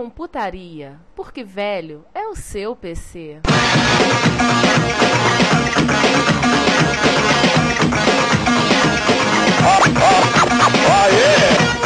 Retrocomputaria, porque velho é o seu PC.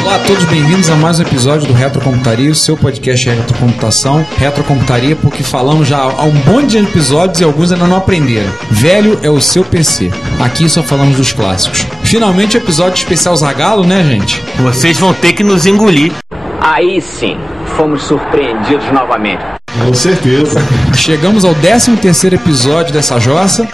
Olá a todos, bem-vindos a mais um episódio do Retrocomputaria, o seu podcast de retrocomputação. Retrocomputaria, porque falamos já há um monte de episódios e alguns ainda não aprenderam. Velho é o seu PC. Aqui só falamos dos clássicos. Finalmente, episódio especial Zagalo, né, gente? Vocês vão ter que nos engolir. Aí sim, fomos surpreendidos novamente. Com certeza. Chegamos ao 13 terceiro episódio dessa jossa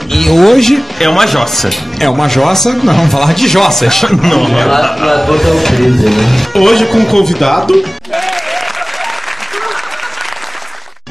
e hoje É uma jossa. é uma jossa, nós vamos falar de jossas. Hoje com um convidado.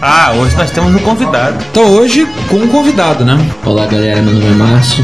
Ah, hoje nós temos um convidado. Então hoje com um convidado, né? Olá galera, meu nome é Márcio,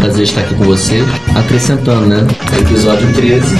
prazer estar aqui com vocês. Acrescentando, né? Episódio 13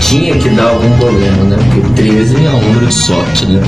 tinha que dar algum problema, né? Porque 13 é um número de sorte, né?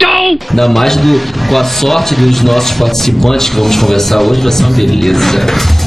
Ainda mais do, com a sorte dos nossos participantes que vamos conversar hoje, vai ser uma beleza.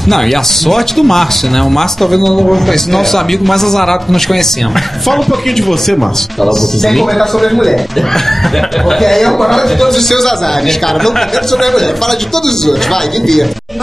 Não, e a sorte do Márcio, né? O Márcio talvez não conheça nosso amigo mais azarado que nós conhecemos. Fala um pouquinho de você, Márcio. Falar um pouquinho Sem comentar sobre as mulheres. Porque aí é o maior de todos os seus azares, cara. Não comenta sobre as mulheres. Fala de todos os outros. Vai, divirta. É,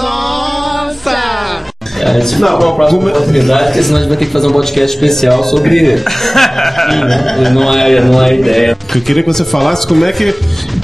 isso Não, não, uma próxima como- oportunidade, porque senão a gente vai ter que fazer um podcast especial sobre. Sim, né? Não é, não é ideia. Eu queria que você falasse como é que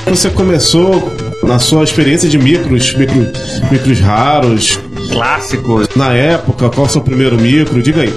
você começou na sua experiência de micros, micro, micros raros, Clássicos. na época, qual o seu primeiro micro? Diga aí.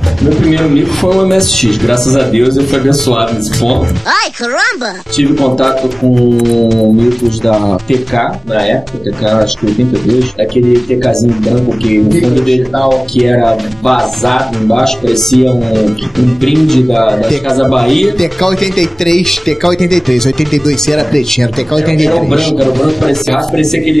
Meu primeiro micro foi um MSX, graças a Deus eu fui abençoado nesse ponto. Ai, caramba! Tive contato com micros da TK na época, TK acho que 82, aquele TKzinho branco que no fundo dele que era vazado embaixo, parecia um, um brinde da, da TK. Casa Bahia. TK83, TK83, 82 era pretinho, era Era o TK83. branco, era o branco, parecia, parecia que ele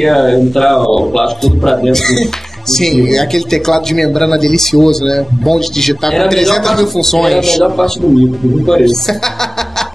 ia entrar o plástico todo pra dentro. Sim, é aquele teclado de membrana delicioso, né? Bom de digitar Era com a melhor 300 parte- mil Era a funções. melhor parte do micro, por que pareça.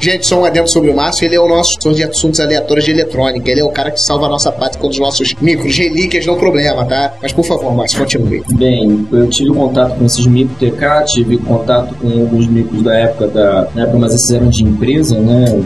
Gente, só um adendo sobre o Márcio, ele é o nosso senhor de assuntos aleatórios de eletrônica. Ele é o cara que salva a nossa pátria quando os nossos micros relíquias dão problema, tá? Mas por favor, Márcio, continue. Bem, eu tive contato com esses micros TK, tive contato com alguns micros da época da. Na época, mas esses eram de empresa, né?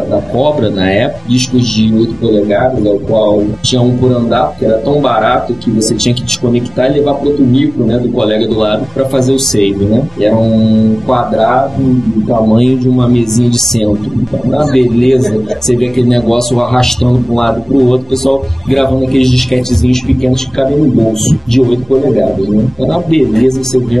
Da, Cobra na época, discos de 8 polegadas, ao qual tinha um por andar, que era tão barato que você tinha que desconectar e levar para outro micro, né, do colega do lado, para fazer o save, né? Era um quadrado do tamanho de uma mesinha de centro. Então, na beleza, você vê aquele negócio arrastando para um lado para o outro, o pessoal gravando aqueles disquetezinhos pequenos que cabem no bolso, de 8 polegadas, né? Então, na beleza, você vê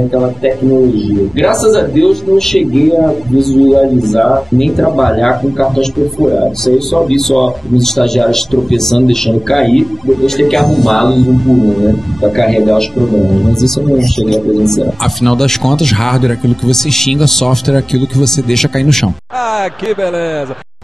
aquela tecnologia. Graças a Deus, não cheguei a visualizar nem trabalhar com cartões perfurados. Isso aí eu só vi só os estagiários tropeçando, deixando cair, depois ter que arrumá-los um por um, né? Pra carregar os programas. Mas isso eu não cheguei a presenciar. Afinal das contas, hardware é aquilo que você xinga, software é aquilo que você deixa cair no chão.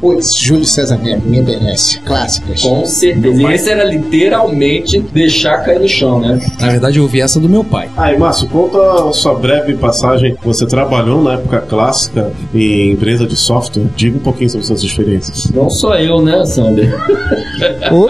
Putz, Júlio César Neto, minha benesse. Clássicas. Com certeza. Esse era literalmente deixar cair no chão, né? Na verdade, eu ouvi essa do meu pai. Aí, Márcio, conta a sua breve passagem. Você trabalhou na época clássica em empresa de software. Diga um pouquinho sobre suas experiências. Não só eu, né, Sander? Ô,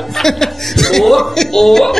ô,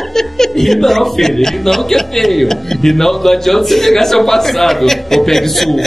e não, filho, e não que é feio. E não, não adianta você pegar seu passado, ô pegue sul.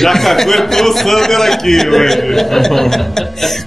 Já caguetou o Sander aqui hoje.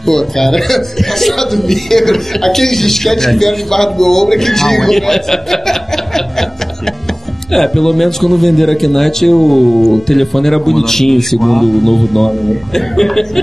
Pô, cara, passado negro, aqueles disquetes que vieram debaixo do meu ombro é que digo, né? É, pelo menos quando venderam a Knight, o telefone era bonitinho, segundo o novo nome, né?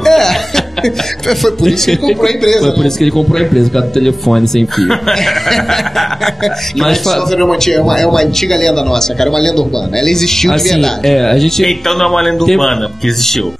É. Foi por isso que ele comprou a empresa. Foi por isso que ele comprou a empresa, por causa do telefone sem fio. Mas fa- é uma, antiga- é uma, é uma antiga lenda nossa, cara. É uma lenda urbana. Ela existiu de assim, verdade. é, a gente Então não é uma lenda Tem- urbana, porque existiu.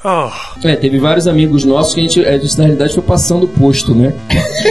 É, teve vários amigos nossos que a gente, a gente na realidade foi passando o posto, né?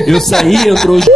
Eu saí, entrou o que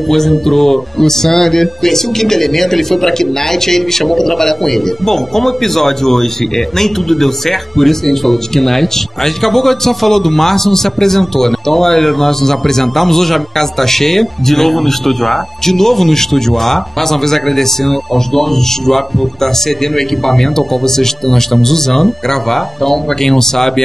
depois entrou. O Sander. Conheci o quinto elemento, ele foi pra Knight, aí ele me chamou pra trabalhar com ele. Bom, como o episódio hoje é Nem Tudo Deu Certo, Por isso que a gente falou de Knight. A gente acabou que a gente só falou do Márcio, não se apresentou, né? Então nós nos apresentamos, hoje a casa tá cheia. de novo no Estúdio A, De novo no Estúdio A. Mais uma vez agradecendo aos donos do Estúdio A por estar cedendo o equipamento ao qual vocês, nós estamos usando, gravar. Então, pra quem não sabe,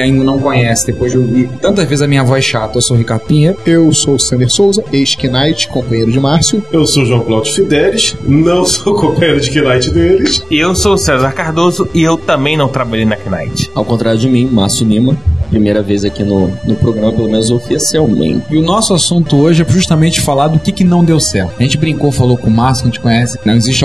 ainda não conhece, depois de ouvir tantas vezes a minha voz chata, eu sou o Ricardo Pinheiro. Eu sou o Sander Souza, ex-Knight, companheiro de Márcio. Eu sou o João Cláudio Fidelis, não sou companheiro de Knight deles. eu sou o César Cardoso e eu também não trabalhei na Knight. Ao contrário de mim, Márcio Lima. Primeira vez aqui no, no programa, pelo menos oficialmente. E o nosso assunto hoje é justamente falar do que, que não deu certo. A gente brincou, falou com o Márcio, que a gente conhece. Não existe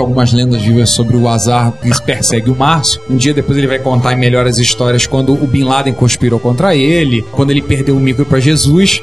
algumas lendas vivas sobre o azar que persegue o Márcio. Um dia depois ele vai contar em melhor as histórias quando o Bin Laden conspirou contra ele, quando ele perdeu o micro pra Jesus.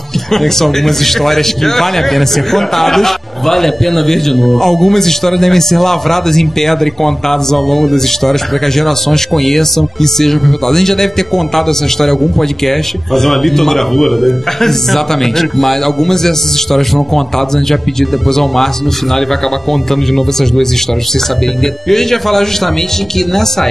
What? São algumas histórias que valem a pena ser contadas. Vale a pena ver de novo. Algumas histórias devem ser lavradas em pedra e contadas ao longo das histórias para que as gerações conheçam e sejam perpetuadas. A gente já deve ter contado essa história em algum podcast. Fazer uma litogravura, né? Exatamente. Mas algumas dessas histórias foram contadas, a gente já pediu depois ao Márcio. No final ele vai acabar contando de novo essas duas histórias pra vocês saberem. E hoje a gente vai falar justamente de que nessa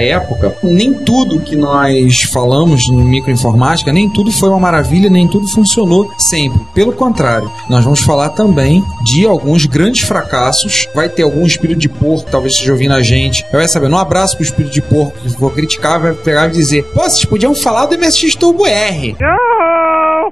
época, nem tudo que nós falamos no microinformática, nem tudo foi uma maravilha, nem tudo funcionou sempre. Pelo contrário, nós vamos falar também de alguns grandes fracassos. Vai ter algum espírito de porco, talvez esteja ouvindo a gente. Vai saber, um abraço pro espírito de porco que for criticar, vai pegar e dizer: Pô, vocês podiam falar do MSX Turbo R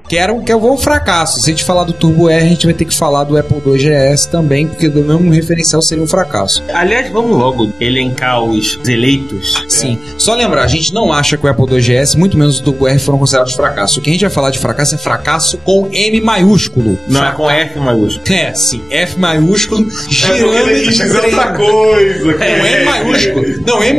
que era um, que é um fracasso. Se a gente falar do Turbo R, a gente vai ter que falar do Apple II GS também, porque do mesmo referencial seria um fracasso. Aliás, vamos logo elencar os eleitos. Sim. Só lembrar, a gente não acha que o Apple II GS, muito menos o Turbo R, foram considerados fracasso. O que a gente vai falar de fracasso é fracasso com M maiúsculo. Não é com F maiúsculo. É, sim. F maiúsculo, É girando dizer três- outra coisa. Não, M maiúsculo. Não, M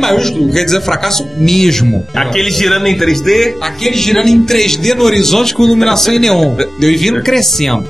maiúsculo quer dizer fracasso mesmo. Aquele girando em 3D, Aquele girando em 3D no horizonte com iluminação em neon. Deu e vindo crescendo.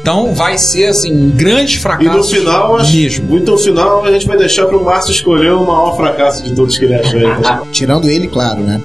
Então vai ser assim, um grande E fracasso. no final, mesmo. muito no final, a gente vai deixar pro Márcio escolher o maior fracasso de todos que ele achou. tá? Tirando ele, claro, né?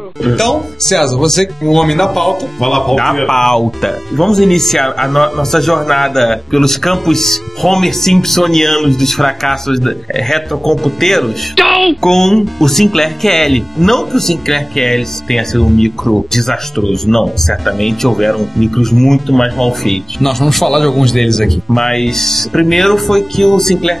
Então, César, você, o homem da pauta, Vai lá, Paulo. da pauta. Vamos iniciar a no- nossa jornada pelos campos Homer Simpsonianos dos fracassos da- eh, retrocomputeiros com o Sinclair QL. Não que o Sinclair QL tenha sido um micro desastroso, não. Certamente houveram micros muito mais mal feitos. nós vamos falar de alguns deles aqui. Mas primeiro foi que o Sinclair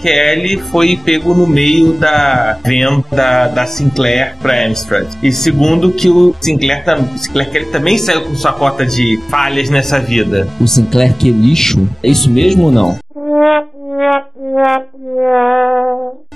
QL foi pego no meio da venda da, da Sinclair para Amstrad. E segundo que o Sinclair, Sinclair QL também saiu com sua cota de falhas nessa vida. O Sinclair que lixo? É isso mesmo ou não?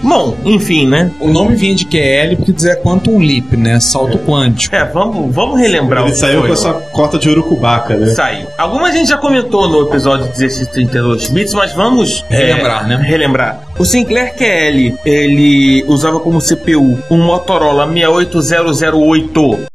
Bom, enfim, né? O nome vinha de QL porque dizer Quantum Leap, né? Salto quântico. É, vamos, vamos relembrar Ele o que saiu com essa cota de urucubaca, né? Saiu. Alguma gente já comentou no episódio 1632 bits, mas vamos Relembrar, é, né? Relembrar. O Sinclair QL, ele usava como CPU um Motorola 68008.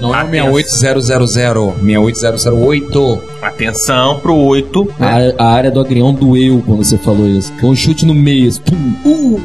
Não é o 68000, 68008. Atenção pro 8. A, a área do agrião doeu quando você falou isso. Foi um chute no meio. assim, pum.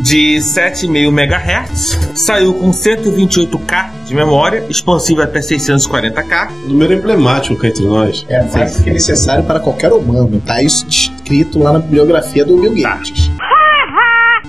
de 7,5 MHz, saiu com 128K de memória, expansível até 640K. Número emblemático cá entre nós. É mais do que necessário para qualquer humano. Tá isso escrito lá na bibliografia do Bill Gates.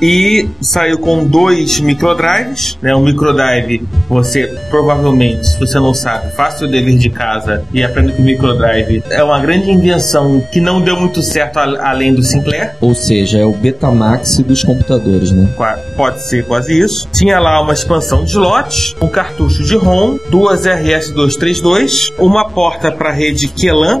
E saiu com dois microdrives, né? Um microdrive, você provavelmente, se você não sabe, faça o dever de casa e aprenda que o microdrive é uma grande invenção que não deu muito certo a- além do Sinclair. Ou seja, é o Betamax dos computadores, né? Pode ser quase isso. Tinha lá uma expansão de slots, um cartucho de ROM, duas RS-232, uma porta para rede QLAN,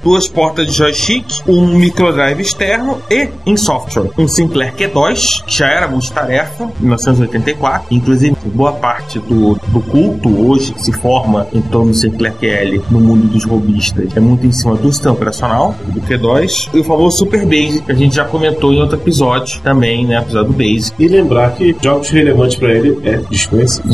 duas portas de joystick, um microdrive externo e, em software, um Sinclair Q2, que já era multitarefa, em 1984. Inclusive, boa parte do, do culto hoje que se forma em torno do Sinclair QL no mundo dos robistas é muito em cima do sistema operacional, do Q2, e o famoso Super Basic, que a gente já comentou em outro episódio também, né? Episódio do Basic. E lembrar que jogos relevantes pra ele é desconhecido.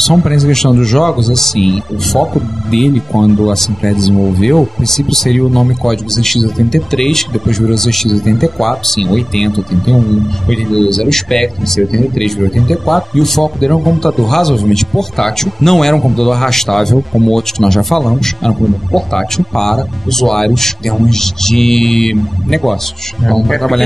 Só um parênteses questão dos jogos, assim, o foco dele quando a Sinclair desenvolveu, a princípio seria o nome código ZX83, que depois virou ZX84, sim, 80, 81, 82 era o Spectrum, C83 virou 84, e o foco dele era um computador razoavelmente portátil, não era um computador arrastável, como outros que nós já falamos, era um computador portátil para usuários termos de negócios. Então, para É, trabalhar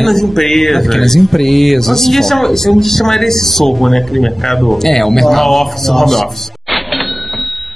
pequenas em empresas. pequenas empresas. Hoje em dia, chama, foco. isso chamaria esse sorro, né? Aquele mercado. É, o mercado. Office, home office.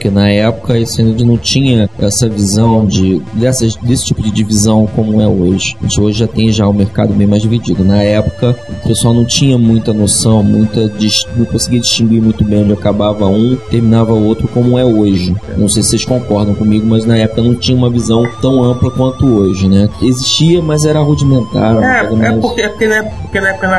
Porque na época isso ainda não tinha essa visão de dessas, desse tipo de divisão como é hoje. A gente hoje já tem já o mercado bem mais dividido. Na época o pessoal não tinha muita noção, muita não conseguia distinguir muito bem onde acabava um, terminava o outro como é hoje. Não sei se vocês concordam comigo, mas na época não tinha uma visão tão ampla quanto hoje, né? Existia, mas era rudimentar. É, é mais- porque, é porque, na época, porque na época, na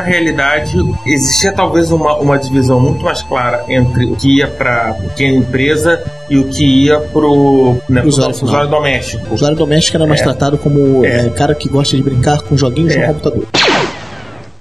realidade, existia talvez uma, uma divisão muito mais clara entre o que ia para pequena empresa e o que ia pro, né, pro Usuário usuário, doméstico. O usuário doméstico era mais É. tratado como É. é, cara que gosta de brincar com joguinhos É. no computador.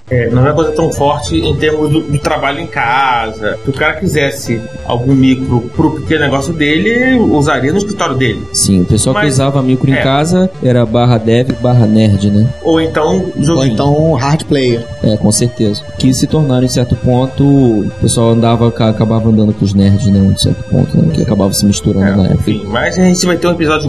É, não é uma coisa tão forte em termos do, do trabalho em casa. Se o cara quisesse algum micro pro pequeno negócio dele, usaria no escritório dele. Sim, o pessoal que Mas- usava micro em é. casa era barra dev, barra nerd, né? Ou então joguinho. Ou então hard player. É, com certeza. Que se tornaram, em certo ponto, o pessoal andava, ca- acabava andando com os nerds, né? Em certo ponto, né? Que acabava se misturando É, na época. enfim, mas a gente vai ter um episódio de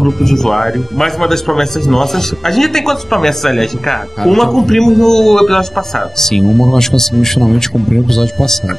grupo de usuário. Mais uma das promessas nossas. A gente tem quantas promessas, aliás, cara? Cara, uma então- cumprimos no episódio passado. Sim, uma nós conseguimos finalmente cumprir no episódio passado.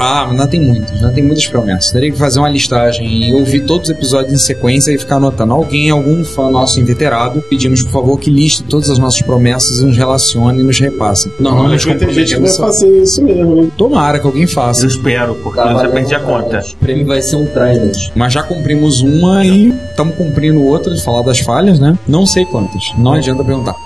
Ah, ainda tem muitas, ainda tem muitas promessas. Teria que fazer uma listagem e ouvir todos os episódios em sequência e ficar anotando. Alguém, algum fã nosso inveterado, pedimos por favor que liste todas as nossas promessas e nos relacione e nos repasse. Normalmente Olha, tem gente que vai comprometemos. fazer isso mesmo? Tomara que alguém faça. Eu espero, porque eu já perdi a conta. O prêmio vai ser um Trident. Mas já cumprimos uma e estamos cumprindo outra de falar das falhas, né? Não sei quantas. Não adianta perguntar.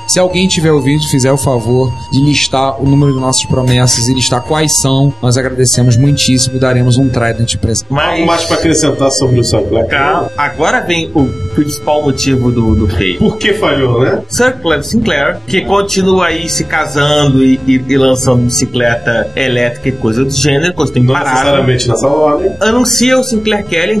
Se alguém tiver ouvido, fizer o favor de listar o número de nossas promessas e listar quais são, nós agradecemos muitíssimo e daremos um Trident para esse. Algo mais Mas, pra acrescentar sobre o Sinclair? calma, agora vem o principal motivo do, do feio. Por que falhou, né? Sir Clive Sinclair, que continua aí se casando e, e- e lançando bicicleta elétrica e coisa do gênero, coisa Não imparável. necessariamente nessa ordem. anuncia o Sinclair Kelly em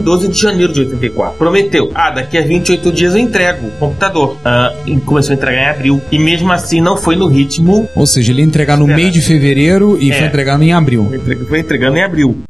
12 de janeiro de 84. Prometeu, ah, daqui a 28 dias eu entrego o computador. Ah, e começou a entregar em abril. E mesmo assim não foi no ritmo, Ou seja, ele ia entregar no meio de fevereiro e É. foi entregando em abril. foi entregando em abril.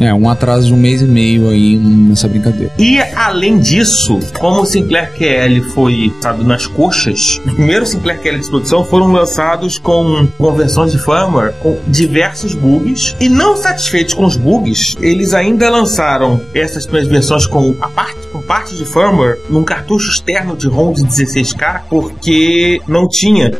É, um atraso de um mês e meio aí nessa brincadeira. E além disso, como o Sinclair QL foi lançado nas coxas, os primeiros Sinclair QL de produção foram lançados com conversões de firmware com diversos bugs. E não satisfeitos com os bugs, eles ainda lançaram essas primeiras versões com a parte com parte de firmware num cartucho externo de ROM de 16K, porque não tinha.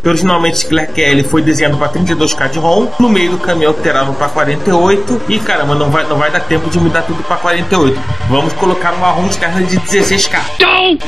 Originalmente, o Sinclair QL foi desenhado para 32K de ROM. No meio do caminho alteraram para 48 e caramba, não vai, não vai dar tempo de mudar tudo para 48. Vamos colocar uma ROM externa de 16K.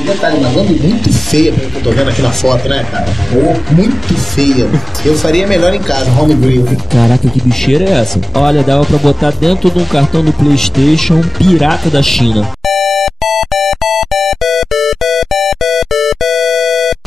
Detalhe, mas anda muito feia pelo que eu tô vendo aqui na foto, né, cara? Ô, muito feia. Eu faria melhor em casa, homebrew. Caraca, que bicheira é essa? Olha, dava pra botar dentro de um cartão do PlayStation pirata da China.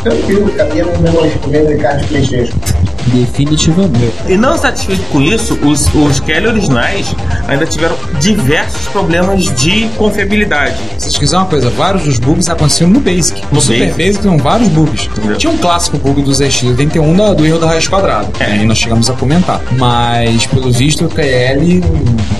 Tranquilo, cabia no meu memory card de Playstation. Definitivamente. E não satisfeito com isso, os, os Kelly originais ainda tiveram diversos problemas de confiabilidade. Se vocês quiserem uma coisa, vários dos bugs aconteciam no Basic. No, No Super Basic. Basic tinham vários bugs. Entendeu? Tinha um clássico bug do ZX81 da, do erro da raiz quadrada. É. Aí nós chegamos a comentar. Mas, pelo visto, o KL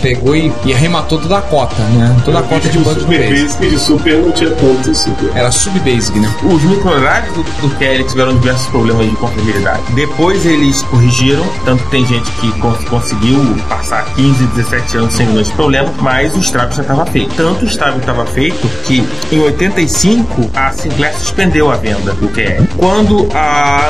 pegou e, e arrematou toda a cota, né? Toda a cota de bugs do Super Basic. Basic de Super não tinha tanto assim. Era sub-basic, né? Os microdrives do, do Kelly tiveram diversos problemas de confiabilidade. Depois eles corrigiram, tanto que tem gente que con- conseguiu passar 15, 17 anos sem grandes problemas, mas o estrago já estava feito. Tanto o estrago estava feito que em 85 a Sinclair suspendeu a venda do QL. Quando a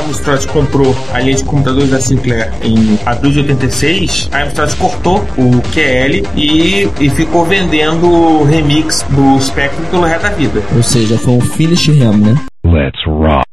Amstrad comprou a linha de computadores da Sinclair em abril de 86, a Amstrad cortou o QL e, e ficou vendendo remix do Spectrum pelo resto da vida. Ou seja, foi um finish ham, né?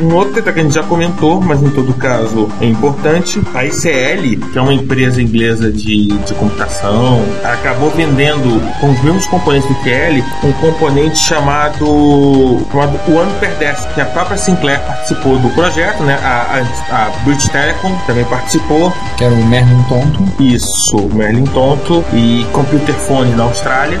Um outro detalhe que a gente já comentou, mas em todo caso é importante, a ICL, que é uma empresa inglesa de, de computação, acabou vendendo com os mesmos componentes do QL um componente chamado, chamado One Per Desk, que a própria Sinclair participou do projeto, né? A, a, a British Telecom também participou. Que era o Merlin Tonto. Isso, Merlin Tonto e Computer Phone na Austrália.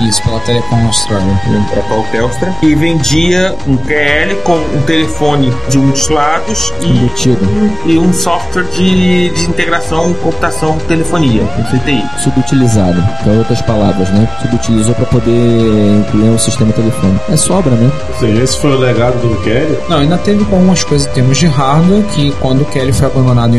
Isso, pela Telecom Austrália. para a Telstra e vendia um QL com um telefone de um dos lados e, Embutido. e um software de, de integração computação telefonia, um CTI. Subutilizado. Em outras palavras, né? Subutilizou para poder incluir um sistema telefônico. É sobra, né? Ou seja, esse foi o legado do Kelly. Não, ainda teve algumas coisas em termos de hardware que quando o Kelly foi abandonado em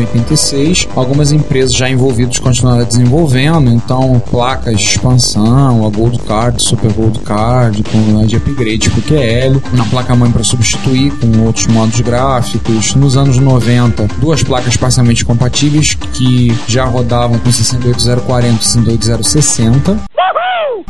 86, algumas empresas já envolvidas continuaram desenvolvendo, então placas de expansão, a Gold Card, Super Gold Card, com a de upgrade pro QL, uma placa-mãe para substituir com outros modos gráficos. Nos anos 90, duas placas parcialmente compatíveis que já rodavam com 68040 e 68060.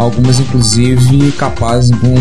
Algumas, inclusive, capazes com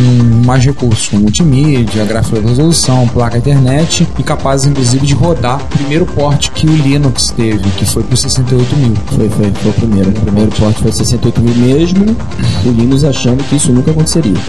mais recursos, como multimídia, gráfico de resolução, placa internet e capazes, inclusive, de rodar o primeiro porte que o Linux teve, que foi pro 68 mil. Foi, foi, foi o primeiro. O primeiro porte foi 68 mil mesmo. O Linus achando que isso nunca aconteceria.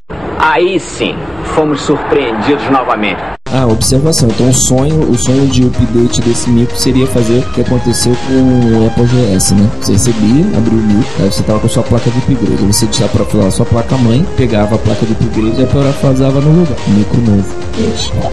Aí sim, fomos surpreendidos novamente. Ah, observação. Então o sonho, o sonho de update desse micro seria fazer o que aconteceu com o Apple GS, né? Você recebia, abria o micro, aí você tava com a sua placa de upgrade. Você tinha para falar a sua placa mãe, pegava a placa de upgrade e parafrasava no lugar. Um micro novo.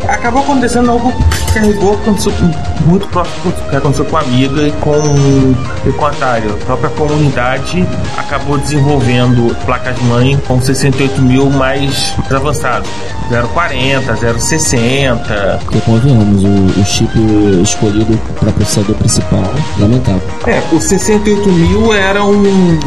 Acabou acontecendo algo que carregou, aconteceu com- muito próximo que aconteceu com a Amiga e com, e com a Atari. A própria comunidade acabou desenvolvendo placas-mãe com 68 mil mais avançados. 040, 060. Porque convenhamos, o, o chip escolhido para processador principal, lamentável. É, o 68 mil era um.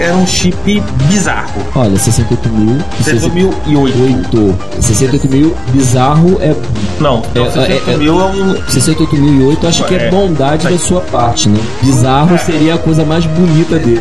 Era um chip bizarro. Olha, 68 mil. 6808. 68 mil bizarro é. Não, É, então 68 é, é- mil é um. 68.008 acho que é É. bondade da sua parte, né? Bizarro seria a coisa mais bonita dele.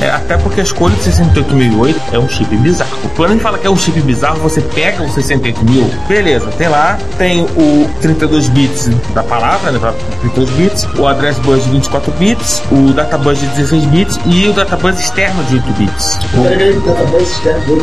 É, até porque a escolha de 68.008 é um chip bizarro. Quando a gente fala que é um chip bizarro, você pega o 68 mil, beleza, tem lá, tem o 32 bits da palavra, né? 32 bits, o address bus de 24 bits, o data bus de 16 bits e o data bus externo de 8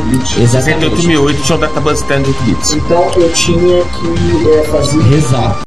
bits. Exatamente. 68.008 tinha um data bus externo de 8 bits. Então eu tinha que é, fazer. Rezar.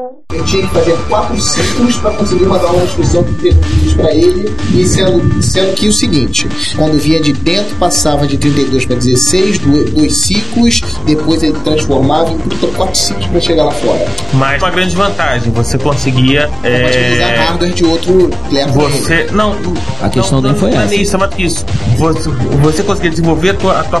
Eu tinha que fazer quatro ciclos para conseguir mandar uma instrução de vídeos para ele. E sendo, sendo que o seguinte: quando via de dentro, passava de 32 para 16, do- dois ciclos, depois ele transformava em quatro ciclos para chegar lá fora. Mas uma grande vantagem, você conseguia. Utilizar É, hardware de outro player você. Não. A questão não, nem foi não, essa. Não é isso, é que isso. Você, você conseguia desenvolver a tua, a tua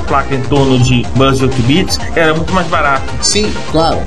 placa em torno de 8 bits, era muito mais barato. Sim, claro.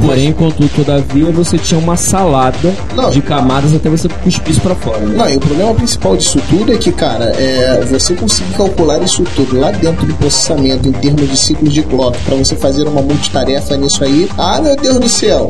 Porém, contudo, todavia, você tinha uma salada Não. de camadas até você cuspir isso pra fora. Né? Não, e o problema principal disso tudo é que, cara, é, você conseguir calcular isso tudo lá dentro do processamento em termos de ciclos de clock para você fazer uma multitarefa nisso aí. Ah, meu Deus do céu!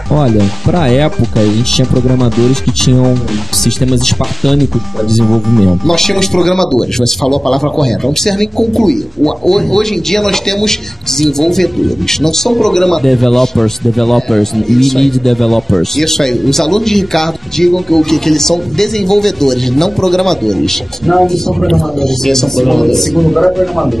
Olha, pra época, a gente tinha programadores que tinham sistemas espartânicos para desenvolvimento. Nós tínhamos programadores, você falou a palavra correta. Não precisa nem concluir. Hoje em dia nós temos desenvolvedores, não são programadores. Developers, developers, we isso aí. need developers. Isso aí, os alunos de Ricardo digam que, que, que eles são desenvolvedores, não programadores. Não, eles são programadores. Eles são programadores. Segundo lugar é programador.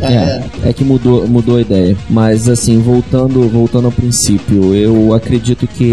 É, é que mudou, mudou a ideia. Mas assim, voltando, voltando ao princípio, eu acredito que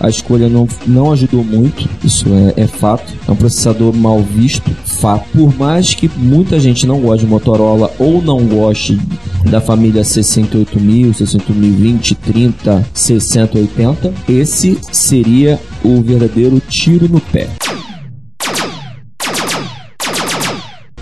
a escolha não, não ajudou muito, isso é, é fato. É um processador mal visto, fato. Por mais que muita gente não goste de Motorola ou não goste da família 68000, 68020, 30, 6080, esse seria o verdadeiro tiro no pé.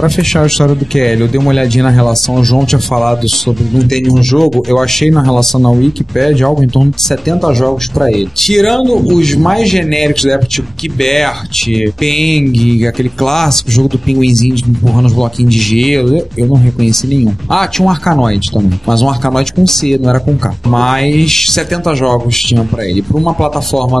Pra fechar a história do QL, eu dei uma olhadinha na relação. O João tinha falado sobre não ter nenhum jogo. Eu achei na relação na Wikipedia algo em torno de 70 jogos pra ele. Tirando os mais genéricos da época, tipo Kibert, Peng, aquele clássico jogo do pinguinzinho empurrando os bloquinhos de gelo, eu, não reconheci nenhum. Ah, tinha um Arkanoid também. Mas um Arkanoid com C, não era com K. Mas 70 jogos tinham pra ele. Por uma plataforma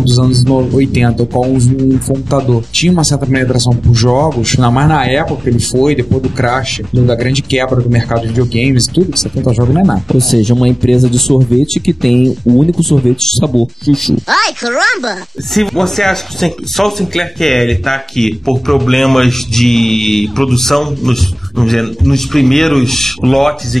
dos anos no- 80, o qual um computador tinha uma certa penetração por jogos, ainda mais na época que ele foi, foi depois do crash, da grande quebra do mercado de videogames e tudo, que 70 jogos não é nada. Ou seja, uma empresa de sorvete que tem o único sorvete de sabor, chuchu. Ai, caramba! Se você acha que só o Sinclair QL tá aqui por problemas de produção nos, vamos dizer, nos primeiros lotes e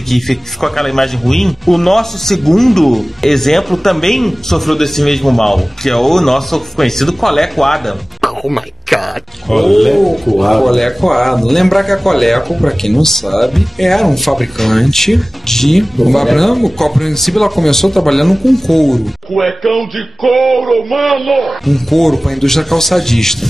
que fi- ficou aquela imagem ruim, o nosso segundo exemplo também sofreu desse mesmo mal, que é o nosso conhecido Coleco Adam. Oh my god. Coleco Adam. Coleco Adam. Lembrar que a Coleco, pra quem não sabe, era um fabricante de. O qual, a princípio, ela começou trabalhando com couro. Cuecão de couro, mano! Com couro para a indústria calçadista.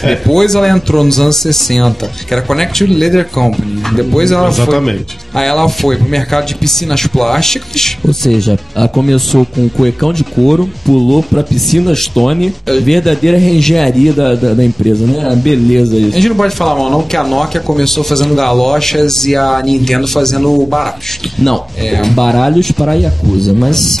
Depois ela entrou nos anos 60, que era Connect Leather Company. Depois ela foi. Exatamente. Aí ela foi pro mercado de piscinas plásticas. Ou seja, ela começou com o cuecão de couro, pulou pra piscina Stone, verdadeira reengenharia da, da, da empresa, né? Ah, Beleza A isso. gente não pode falar mal, não, que a Nokia começou fazendo galochas e a Nintendo fazendo baralhos. Não, É. baralhos para a Yakuza, mas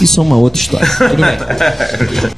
isso é uma outra história. Tudo bem.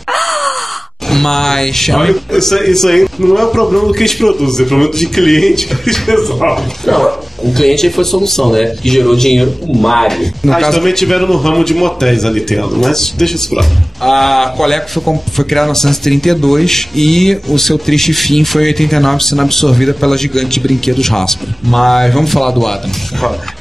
Mas. Isso, aí- isso aí não é o problema do que eles produzem, é o problema de cliente que eles resolvem. Não, o cliente aí foi solução, né? Que gerou dinheiro pro Mario. No Ah, eles caso, também tiveram no ramo de motéis a Nintendo, mas deixa isso pra lá. a Coleco foi, foi criada em 1932 e o seu triste fim foi em 89 sendo absorvida pela gigante de brinquedos Hasbro. Mas vamos falar do Adam.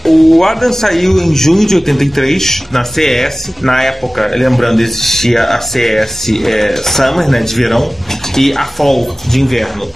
O Adam saiu em junho de 83 na CS. Na época, lembrando, existia a CS é, Summer, né, de verão, e a Fall de inverno.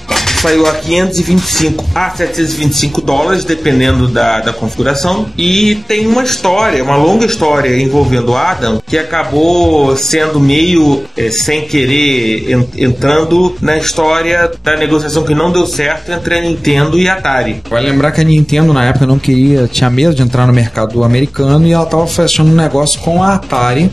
Saiu a 525 a 725 dólares, dependendo da, da configuração. E tem uma história, uma longa história envolvendo o Adam, que acabou sendo meio é, sem querer en- entrando na história da negociação que não deu certo entre a Nintendo e a Atari. Vale lembrar que a Nintendo na época não queria, tinha medo de entrar no mercado americano e ela estava fechando um negócio com a Atari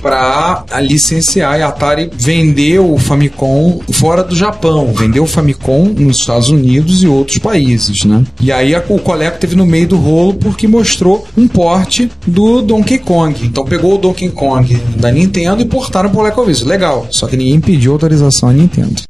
para licenciar. E a Atari vendeu o Famicom fora do Japão, vendeu o Famicom nos Estados Unidos e outros países, né? E aí a- o Coleco teve no meio do rolo porque mostrou um porte do Donkey Kong. Então pegou o Donkey Kong da Nintendo e portaram pro ColecoVision. Legal, só que ninguém pediu autorização à Nintendo.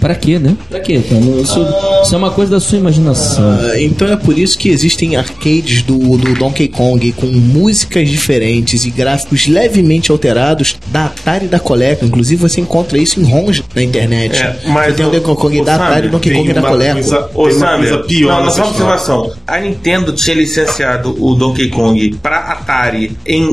Pra quê, né? Pra quê? Isso, isso é uma coisa da sua imaginação. Ah, Então é por isso que existem arcades do, do Donkey Kong com músicas diferentes e gráficos levemente alterados da Atari e da Coleco. Inclusive você encontra isso em ROMs na internet. É, mas você tem o Donkey Kong da Atari e o Donkey Kong da Coleco. Ô, coisa pior não, uma observação. A Nintendo tinha licenciado o Donkey Kong para Atari em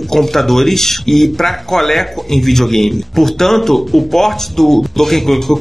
computadores e para Coleco em videogame. Portanto, o port do Donkey Kong com o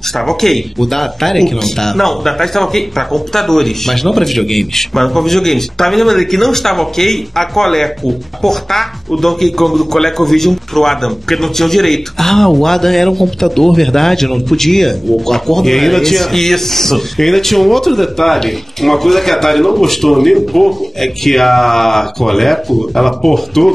Estava ok. O da Atari é que O não tá. Não, o da Atari estava ok para computadores. Mas não para videogames. Mas com videogames. Tá vendo maneira que não estava ok a Coleco portar o Donkey Kong do ColecoVision pro Adam, porque não tinha o direito. Ah, o Adam era um computador, verdade, não podia. O acordo E não ainda era tinha- esse. Isso. E ainda tinha um outro detalhe. Uma coisa que a Atari não gostou nem um pouco é que a Coleco ela portou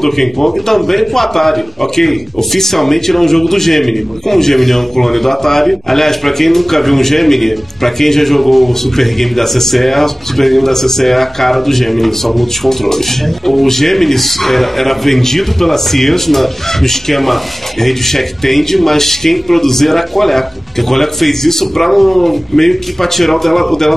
Donkey Kong também pro Atari. Ok, oficialmente era um jogo do Gemini. Como o Gemini é um clone do Atari. Aliás, pra quem nunca viu um Gemini, pra quem já jogou o Super Game da CCE, o Super Game da CCE é a cara do Gemini, só muda os controles. O Gemini era, era vendido pela Sears na- no esquema Radio Shack Tend, mas quem produzia era a Coleco. Porque a Coleco fez isso pra não, meio que pra tirar o dela, o dela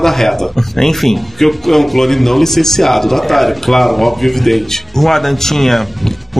da reta. Enfim, Porque é um clone não licenciado da Atari, claro, óbvio, evidente. o Adam tinha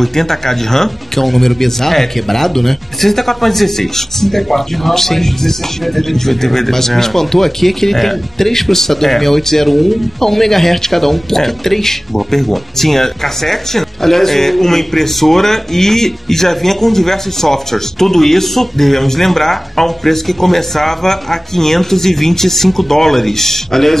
80k de RAM, Que é um número bizarro, É. quebrado, né? 64 mais 16. 64 de RAM, Sim. 16 de Mas o que me espantou aqui é que ele É. tem três processadores É. 6801 a 1 MHz cada um. Por que É. três? Boa pergunta. Tinha cassete, Aliás, é, o- uma impressora e, e já vinha com diversos softwares. Tudo isso, devemos lembrar, a um preço que começava a 525 dólares. Aliás,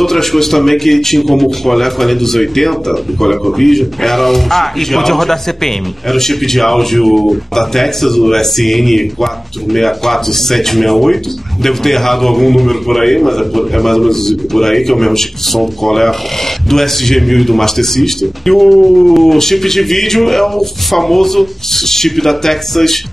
outras coisas também que tinha como Coleco, além dos 80, do ColecoVision, era o Ah, e de podia áudio- rodar CPM. Era o chip de áudio da Texas, o SN464768. Devo ter errado algum número por aí, mas é, por- é mais ou menos por aí, que é o mesmo chip de som do Coleco, do SG-1000 e do Master System. E o chip de vídeo é o famoso chip da Texas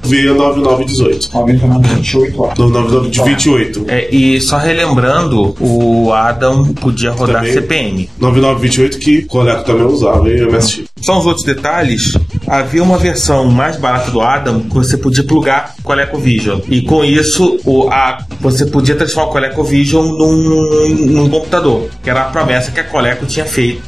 V9918. 98 horas. No 9928. É, e só relembrando, o Adam podia rodar Também. CPM. 9928 que o Coleco também usava e o MSX. São os outros detalhes. havia uma versão mais barata do Adam que você podia plugar o ColecoVision. E com isso, o, a, você podia transformar o ColecoVision num, num computador. Que era a promessa que a Coleco tinha feito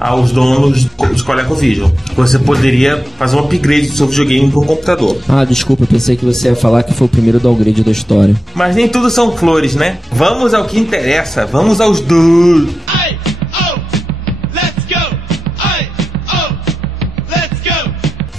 aos donos de ColecoVision. Você poderia fazer um upgrade do seu videogame para um computador. Ah, desculpa, eu pensei que você ia falar que foi o primeiro downgrade da história. Mas nem tudo são flores, né? Vamos ao que interessa. Vamos aos dois. Hey,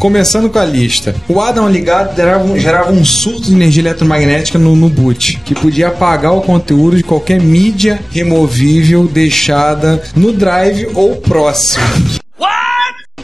Começando com a lista. O Adam ligado gerava um, gerava um surto de energia eletromagnética no, no boot, que podia apagar o conteúdo de qualquer mídia removível deixada no drive ou próximo.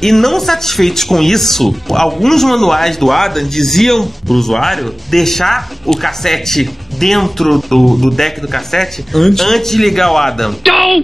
E não satisfeitos com isso, alguns manuais do Adam diziam pro usuário deixar o cassete dentro do, do deck do cassete Antes- de ligar o Adam.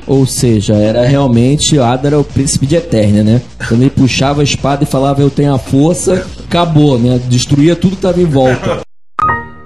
Ou seja, era realmente, o Ada era o príncipe de Eternia, né? Quando ele puxava a espada e falava eu tenho a força, acabou, né? Destruía tudo que tava em volta.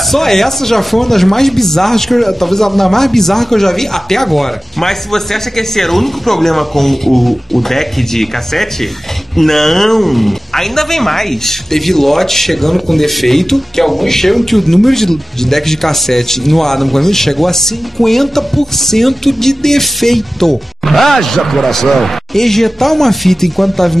Só essa já foi uma das mais bizarras que eu, talvez a mais bizarra que eu já vi até agora. Mas se você acha que esse era o único problema com o, o deck de cassete, não. Ainda vem mais. Teve lote chegando com defeito, que alguns chegam que o número de, de decks de cassete no Adam quando ele chegou a 50% de defeito. Haja coração! Ejetar uma fita enquanto estava em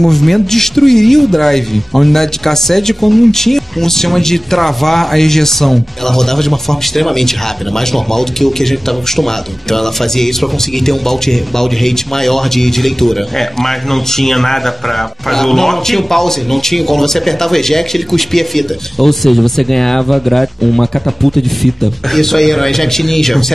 movimento destruiria o drive. A unidade de cassete quando não tinha um sistema de travar a ejeção. Ela rodava de uma forma extremamente rápida, mais normal do que o que a gente estava acostumado. Então ela fazia isso para conseguir ter um balde, balde rate maior de, de leitura. É, mas não tinha nada pra fazer Ah, o não, lock. não tinha o pause, não tinha. Quando você apertava o eject, ele cuspia a fita. Ou seja, você ganhava uma catapulta de fita. Isso aí era o eject ninja. Você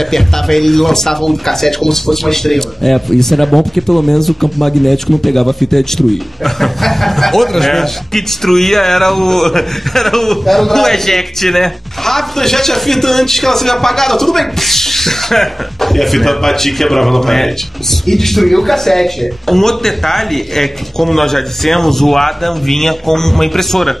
apertava ele e lançava o cassete como se fosse uma estrela. É, isso era bom porque pelo menos o campo magnético não pegava a fita e ia destruir. Outras É, coisas. que destruía era o. Era o, Era o o eject, né? Rápido, ejete a fita antes que ela seja apagada, tudo bem. e a fita batia e quebrava na parede. E destruiu o cassete. Um outro detalhe é que, como nós já dissemos, o Adam vinha com uma impressora.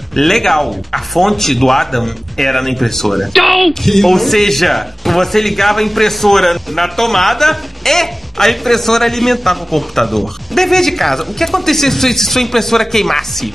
Legal. A fonte do Adam era na impressora. Ou seja, você ligava a impressora na tomada e a impressora alimentava o computador. Dever de casa. O que aconteceria se sua impressora queimasse?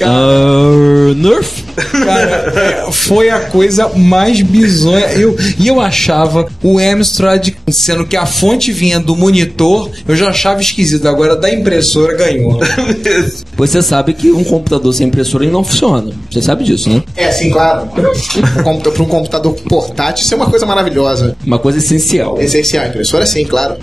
Ah, Nerf? Cara, foi a coisa mais bizonha. Eu, e eu achava o Amstrad, sendo que a fonte vinha do monitor, eu já achava esquisito. Agora da impressora ganhou. Você sabe que um computador sem impressora ele não funciona. Você sabe disso, né? É, sim, claro. Para um computador portátil, isso é uma coisa maravilhosa. Uma coisa essencial. Essencial. Impressora, sim, claro.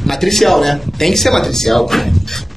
Matricial, né? Tem que ser matricial.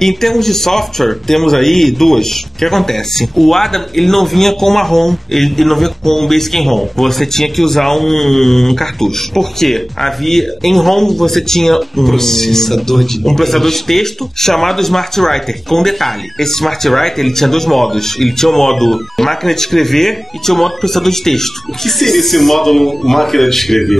Em termos de software, temos aí duas. O que acontece? O Adam, ele não vinha com uma ROM, ele, ele não vinha com um Basic em ROM. Você tinha que usar um, cartucho. Por quê? Havia em ROM você tinha um Processador de um processador de texto chamado Smart Writer. Com detalhe, esse Smart Writer ele tinha dois modos. Ele tinha o modo máquina de escrever e tinha o modo processador de texto. O que seria esse módulo máquina de escrever?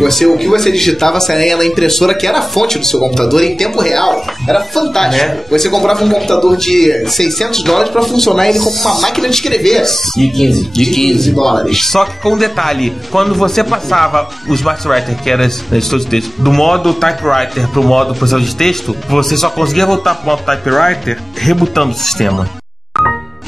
Você, o que você digitava saía na impressora que era a fonte do seu computador em tempo real. Era fantástico. É. Você comprava um computador de 600 dólares para funcionar ele como uma máquina de escrever. De 15. De 15 dólares. Só que com um detalhe, quando você passava o Smart Writer, que era editor de texto, do modo typewriter pro modo processador de texto, você só conseguia voltar pro modo typewriter rebutando o sistema.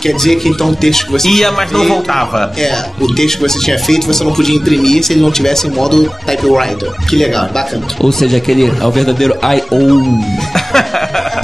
Quer dizer que então o texto que você Ia, tinha mas não feito- voltava. É, o texto que você tinha feito você não podia imprimir se ele não tivesse em modo typewriter. Que legal, bacana. Ou seja, aquele é o verdadeiro I.O.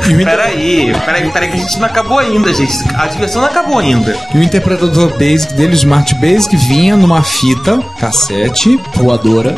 Peraí, peraí, peraí, que a gente não acabou ainda, gente. A diversão não acabou ainda. E o interpretador Basic dele, o Smart Basic, vinha numa fita cassete voadora.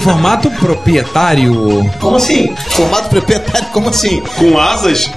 formato proprietário. Como assim? Formato proprietário, como assim? Com asas?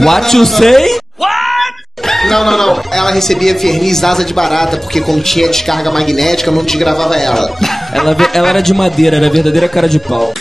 What you say? Não, não, não. Ela recebia verniz asa de barata, porque como tinha descarga magnética, não desgravava ela. Ela, ela era de madeira, era verdadeira cara de pau.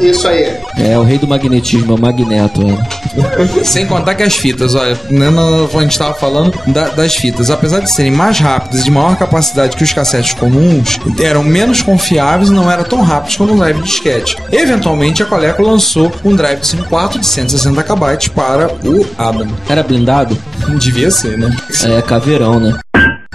Isso aí. É o rei do magnetismo, é o magneto. é. Sem contar que as fitas, olha, né, no- a gente estava falando da- das fitas, apesar de serem mais rápidas e de maior capacidade que os cassetes comuns, eram menos confiáveis e não eram tão rápidos quanto um drive de disquete. Eventualmente, a Coleco lançou um drive de 5 quartos de 160 KB para o Adam. Era blindado? Devia ser, né? É caveirão, né?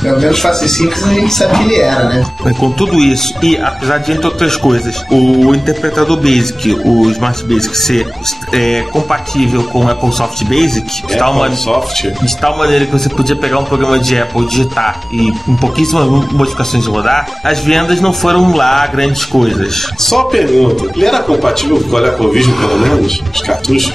Pelo menos fácil e simples a gente sabe que ele era, né? Mas com tudo isso, e apesar de, entre outras coisas, o interpretador Basic, o Smart Basic, ser é, compatível com o Apple Soft Basic, de tal, Apple man- Soft. de tal maneira que você podia pegar um programa de Apple, digitar e com pouquíssimas modificações rodar, as vendas não foram lá grandes coisas. Só uma pergunta. Ele era compatível com o ColecoVision, pelo menos? Os cartuchos?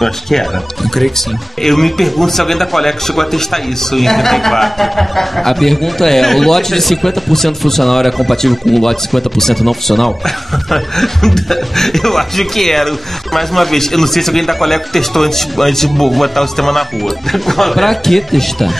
Eu acho que era. Eu creio que sim. Eu me pergunto se alguém da Coleco chegou a testar isso em 84. A pergunta é: o lote de 50% funcional era compatível com o lote de 50% não funcional? eu acho que era. Mais uma vez, eu não sei se alguém da Coleco testou antes, antes de botar o sistema na rua. Pra que testar?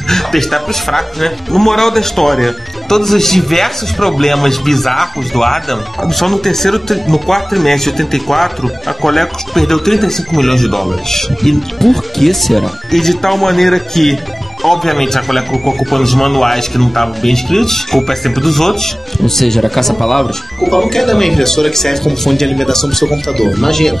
testar pros fracos, né? No moral da história, todos os diversos problemas bizarros do Adam, só no terceiro, no quarto trimestre de 84, a Coleco perdeu 35 milhões de dólares. E, Por que será? e de tal maneira que, obviamente, a Coleco colocou a culpa nos manuais que não estavam bem escritos, culpa é sempre dos outros, Ou seja, era caça-palavras? A culpa não quer da minha impressora que serve como fonte de alimentação pro seu computador. Imagina.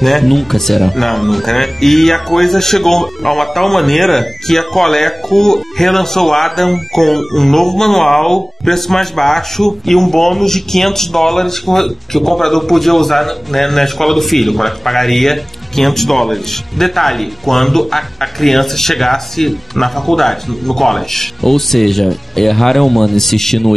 né? Nunca será. Não, nunca, né? E a coisa chegou a uma tal maneira que a Coleco relançou o Adam com um novo manual, preço mais baixo e um bônus de 500 dólares que o, que o comprador podia usar né, na escola do filho. O Coleco pagaria 500 dólares. Detalhe, quando a, a criança chegasse na faculdade, no, no college. Ou seja, errar é humano, insistir no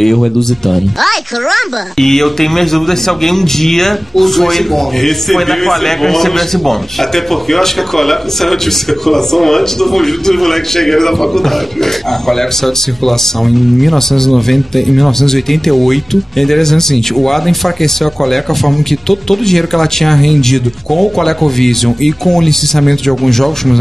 erro é lusitano. Ai, caramba! E eu tenho minhas dúvidas se alguém um dia Usou foi, esse bônus. Recebeu foi Coleco e bônus. recebeu esse bônus. Até porque eu acho que a Coleco saiu de circulação antes do conjunto dos moleques chegarem na faculdade. né? A Coleco saiu de circulação em 1990, em 1988. E é interessante o seguinte: o ADA enfraqueceu a Coleco a forma que todo, todo o dinheiro que ela tinha rendido com o ColecoVision e com o licenciamento de alguns jogos, como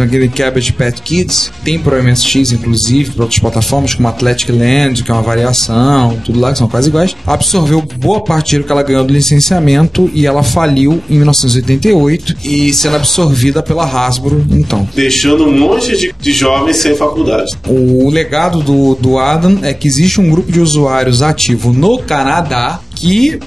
aquele Cabbage Pet Kids, tem pro MSX, inclusive, para outras plataformas, como Athletic Land, que é uma variação, tudo lá que são quase iguais, absorveu boa parte do dinheiro que ela ganhou do licenciamento e ela faliu em 1988 e sendo absorvida pela Hasbro, então. Deixando um monte de, de jovens sem faculdade. O legado do, do Adam é que existe um grupo de usuários ativo no Canadá que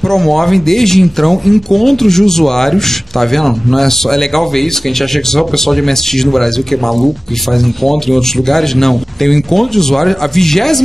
promovem desde então encontros de usuários. Tá vendo? Não é só é legal ver isso, que a gente acha que só o pessoal de MSX no Brasil que é maluco e faz encontro em outros lugares. Não. Tem o encontro de usuários. A 22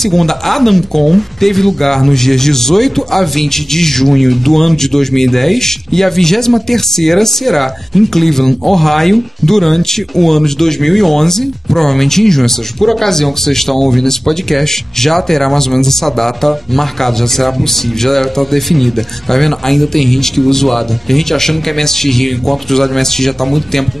AdamCon teve lugar nos dias 18 a 20 de junho do ano de 2010 e a 23 será em Cleveland, Ohio, durante o ano de 2011, provavelmente em junho. Seja, por ocasião que vocês estão ouvindo esse podcast, já terá mais ou menos essa data marcada, já será possível, já deve estar definida. Tá vendo? Ainda tem gente que usa o Adam. Tem gente achando que a MSX Rio, enquanto o usuário de MSX já está há muito tempo, com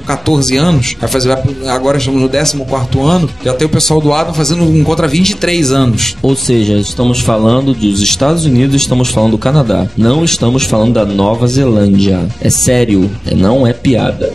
14 anos, vai fazer, agora estamos no 14 ano, já tem o pessoal do Adam fazendo um contra 23 anos. Ou seja, estamos falando dos Estados Unidos, estamos falando do Canadá. Não estamos falando da Nova Zelândia. É sério, é- não é piada.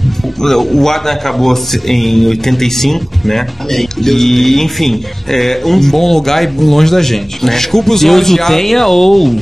O Adam acabou em 85, né? Amém. E, enfim, é, um Um bom lugar e longe da gente. Né? Desculpa os Deus usuários o Adam. tenha ou.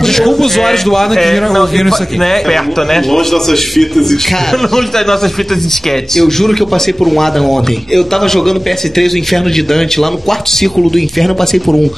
Desculpa os usuários do Adam que é, viram, não, viram e- isso aqui. Né, perto, né? Longe dessas fitas e Cara, Longe das nossas fitas de disquete. eu juro que eu passei por um Adam ontem. Eu tava jogando PS3 o Inferno de Dante, lá no quarto círculo do inferno eu passei por um.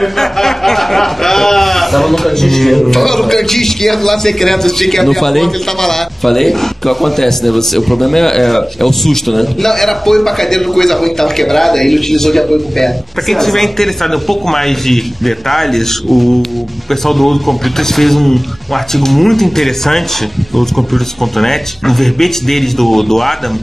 Tava no cantinho esquerdo. Tava no cantinho esquerdo lá secreto, tinha que abrir Não a falei? porta, ele tava lá. Falei? O que acontece, né? Você, o problema é, é, é o susto, né? Não, era apoio pra cadeira do coisa ruim que tava quebrada, ele utilizou de apoio pro pé. Pra quem estiver interessado em um pouco mais de detalhes, o pessoal do Old Computers fez um, um artigo muito interessante no oldcomputers.net, no verbete deles do, do Adam.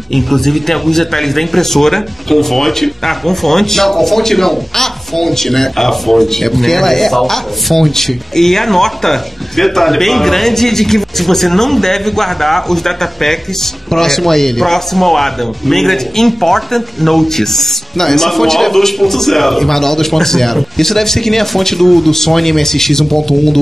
Inclusive tem alguns detalhes da impressora. com fonte. Ah, com fonte. Não, com fonte não. A fonte, né? A fonte. É porque Né? ela é a fonte. E a nota Detalhe, bem para- grande de que você não deve guardar os datapacks Próximo a ele. Próximo ao Adam. Bem grande. Important Notice. Não, essa fonte Manual deve... 2.0. E Manual 2.0. Isso deve ser que nem a fonte do, do Sony MSX 1.1 do,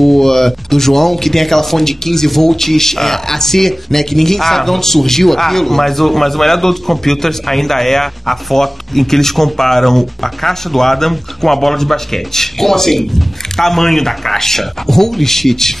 uh, do João, que tem aquela fonte de 15 volts é, AC, né? Que ninguém Ah. sabe de onde surgiu Ah, aquilo. mas o, mas o melhor do Old Computers ainda é a foto em que eles comparam a caixa do Adam com a bola de basquete. Como assim? Tamanho da caixa. Holy shit.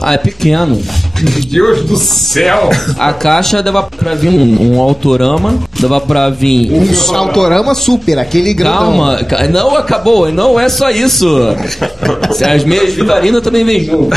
Ah, é pequeno. Deus do céu! A caixa dava pra vir um, um autorama, dava pra vir. Um autorama super, aquele grandão. Calma, ca- não acabou, não é só isso. As meias Vitarina também vem junto.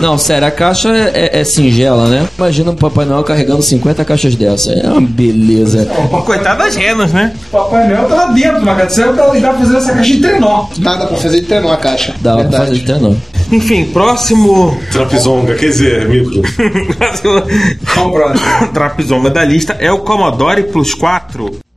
Não, sério, a caixa é, é- é singela, né? Imagina o Papai Noel carregando 50 caixas dessa. É uma beleza. Coitado das renas, né? Papai Noel tá lá dentro, mas que ela dá pra fazer essa caixa de trenó? Dá, dá pra fazer de trenó a caixa. Dá pra Verdade. fazer até não. Enfim, próximo. Trapzonga, quer dizer, micro. Compra. Trapzonga da lista é o Commodore Plus 4.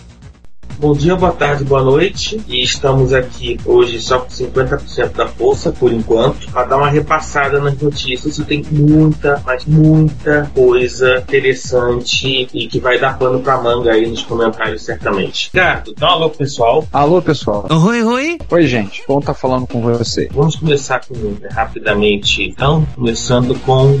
Bom dia, boa tarde, boa noite. E estamos aqui hoje só com 50% da força, por enquanto, para dar uma repassada nas notícias. E tem muita, mas muita coisa interessante e que vai dar pano pra manga aí nos comentários, certamente. Gato, dá um alô, pessoal. Alô, pessoal. Oi, oi. Oi, gente. Bom estar falando com você. Vamos começar com, rapidamente, então, começando com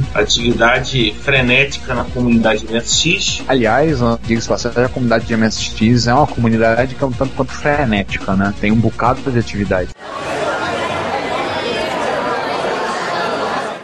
atividade frenética na comunidade MSX. Aliás, diga-se passagem, a comunidade de MSX é uma comunidade que é um tanto quanto frenética, né? Tem um bocado de atividade.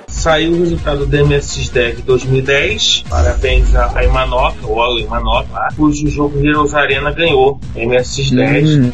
Saiu o resultado do MSX Dev 2010. Parabéns a Imanoca, ou ao Imanoca, cujo jogo Heroes Arena ganhou. MSX 10. Hum.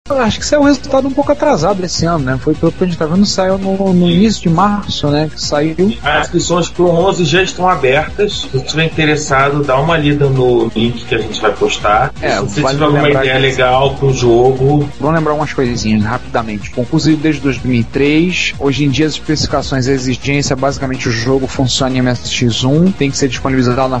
Acho que saiu um resultado um pouco atrasado esse ano, né? Foi pelo que a gente tá vendo, saiu no, no início de março, né? Que saiu. As inscrições pro 11 já estão abertas. Se estiver interessado, dá uma lida no link que a gente vai postar. É, Se você vale tiver alguma ideia que- legal pro jogo, Vamos lembrar umas coisinhas rapidamente. Concurso desde 2003. Hoje em dia as especificações e exigência, basicamente o jogo funciona em MSX1, tem que ser disponibilizado na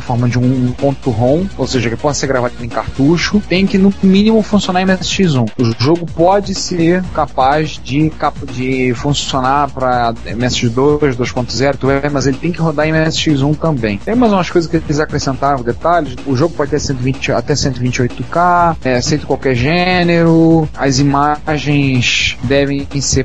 forma de um ponto ROM, ou seja, que pode ser gravado em cartucho, tem que no mínimo funcionar em MSX1. O jogo pode ser capaz de, de funcionar para MSX2, 2.0, tudo bem, mas ele tem que rodar em MSX1 também. Tem mais umas coisas que eles acrescentaram, detalhes. O jogo pode ter 120, até 128K, é, aceita qualquer gênero, as imagens devem ser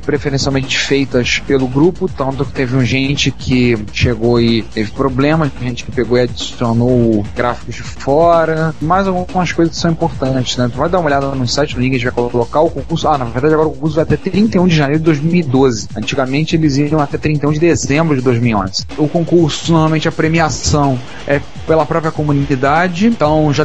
preferencialmente feitas pelo grupo, tanto que teve um gente que chegou e teve problemas, gente que pegou e adicionou gráficos de fora, mais algumas coisas que são importantes, né? Tu vai dar uma olhada no site do link, a gente vai colocar o concurso. Ah, na verdade agora o concurso vai até 31 de janeiro de 2012. Antigamente eles iam até 31 de dezembro de 2011. O concurso, normalmente a premiação é pela própria comunidade, então já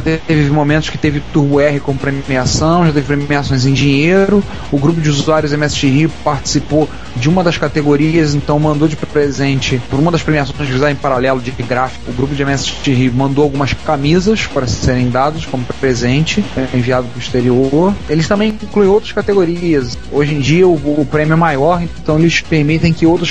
teve momentos que teve Turbo R como premiação, já teve premiações em dinheiro. O grupo de usuários MSX Rio participou de uma das categorias, então mandou de presente por uma das premiações que fizeram em paralelo de gráfico. O grupo de MSX Rio mandou algumas camisas para serem dados como presente, é, enviado para o exterior. Eles também incluem outras categorias. Hoje em dia o, o prêmio é maior, então eles permitem que outras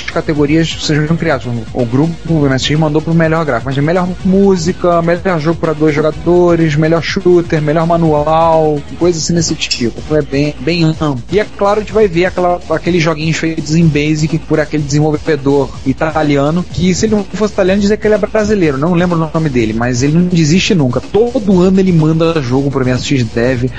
categorias sejam criadas. O grupo do MSX mandou para o melhor gráfico, mas é melhor música, melhor jogo para dois jogadores, melhor shooter, melhor manual, coisas assim desse tipo. Então é bem, bem amplo. E é claro, a gente vai ver aquela, aqueles joguinhos feitos em Basic por aquele desenvolvedor italiano, que se ele não fosse italiano, dizer que ele é brasileiro. Não lembro o nome dele, mas ele não desiste nunca. Todo ano ele manda jogo pro MSX Dev.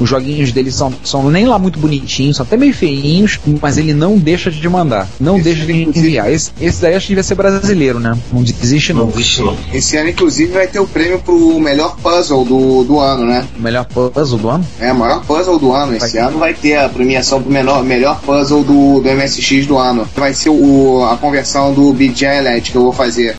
Os joguinhos dele são, são nem lá muito bonitinhos, são até meio feinhos, mas ele não deixa de mandar. Não deixa de enviar. Esse, esse daí acho que devia ser brasileiro, né? Não desiste não existe não. Esse ano, inclusive, vai ter o prêmio pro melhor puzzle do, do ano, né? O melhor puzzle do ano? É, o maior puzzle do ano. Esse Vai. ano vai ter a premiação pro menor, melhor puzzle do, do MSX do ano. Vai ser o, a conversão do BJ LED que eu vou fazer.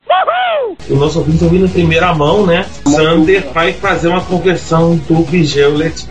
O nosso ouvinte ouvindo em primeira mão, né? Sander vai fazer uma conversão do Vigel Let's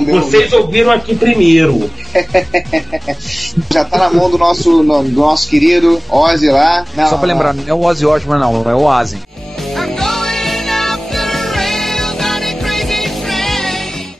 meu Vocês ouviram aqui primeiro. Já tá na mão do nosso, no- do nosso querido Ozzy lá. Não, Só pra lembrar, não é o Ozzy Osbourne, não, é o Ozzy.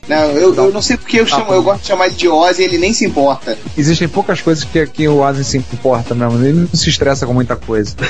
Não, eu, eu não sei porque eu chamo, eu gosto de chamar ele de Ozzy, ele nem se importa. Existem poucas coisas que, que o Ozzy se importa mesmo. Ele não se estressa com muita coisa.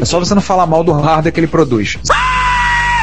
É só você não falar mal do hardware que ele produz.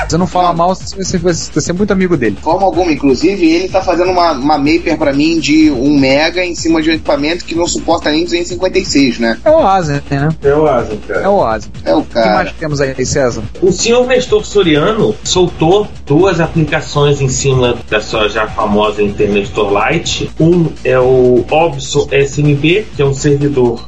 Se você não falar mal, você vai ser muito amigo dele. De forma alguma, inclusive, ele tá fazendo uma, uma Maper pra mim de 1 mega em cima de um equipamento que não suporta nem 256, né? É o Ozzy, né? É o Asa, cara. É o Ozzy. É o O que cara. mais temos aí, César? O senhor Nestor Soriano soltou duas aplicações em cima da sua já famosa Internet Store Lite. Um é o Obso SMB, que é um servidor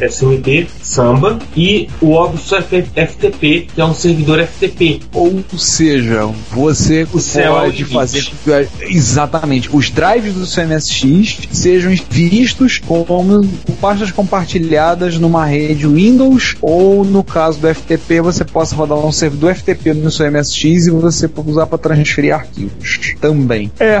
SMB Samba, e o Obso FTP, que é um servidor FTP. Ou seja, você O céu é o pode fazer com que- exatamente os drives do seu MSX sejam vistos como com pastas compartilhadas numa rede Windows ou no caso do FTP você possa rodar um servidor FTP no seu MSX e você usar para transferir arquivos também. É,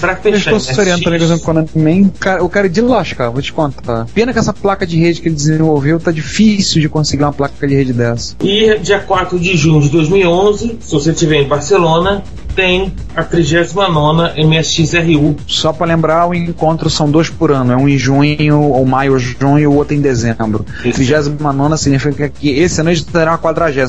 pra eu fechar, estou sofrendo também com MSX, o Konami. Cara, o cara é de lascar, vou te contar. Pena que essa placa de rede que ele desenvolveu tá difícil de conseguir uma placa de rede dessa. E dia 4 de junho de 2011, se você estiver em Barcelona, tem a 39 MSXRU. Só para lembrar, o encontro são dois por ano. É um em junho, ou maio ou junho, e o outro em dezembro. Isso. 39 significa que esse ano a gente terá a 40, ou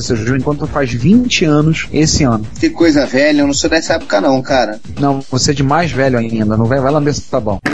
seja, o encontro faz 20 anos esse ano. Que coisa velha, eu não sou dessa época não, cara. Não, você é de mais velho ainda, não vai, vai lamber esse tá bom.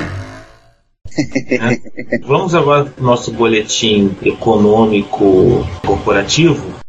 né? Vamos agora para o nosso boletim econômico corporativo.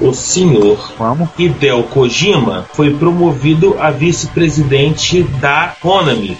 O senhor Vamos. Hideo Kojima foi promovido a vice-presidente da Konami.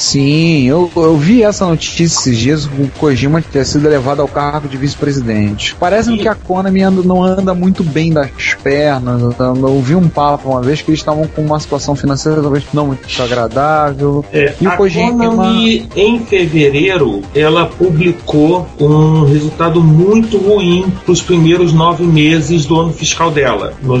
Sim, eu, eu vi essa notícia esses dias, o Kojima ter sido levado ao cargo de vice-presidente. Parece-me que a Konami anda- não anda muito bem das pernas. Eu ouvi um papo uma vez que eles estavam com uma situação financeira talvez não muito agradável. É, E o a Kojima- Konami, em fevereiro, ela publicou um resultado muito ruim para os primeiros nove meses do ano fiscal dela. No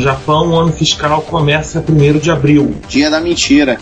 Japão, o ano fiscal começa 1 de abril Dia da mentira.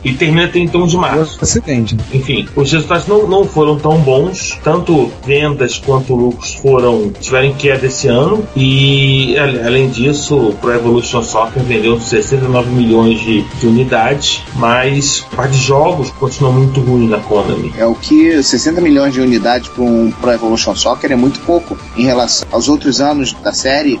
E termina 31 de março. Acidente. Enfim, os resultados não, não foram tão bons, tanto vendas quanto lucros foram tiveram queda esse ano e além disso, o Pro Evolution Soccer vendeu 69 milhões de, de unidades, mas a parte de jogos continua muito ruim na Konami. É o que 60 milhões de unidades para um Pro Evolution Soccer é muito pouco em relação aos outros anos da série.